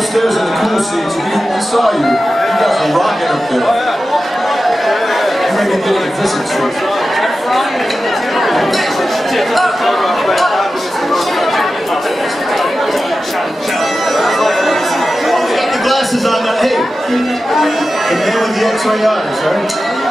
upstairs in the cool seats. We, we saw you. You guys are rocking up there. Oh, you may be getting a visit soon. Got the glasses on now. Hey, the man with the X-ray eyes, right?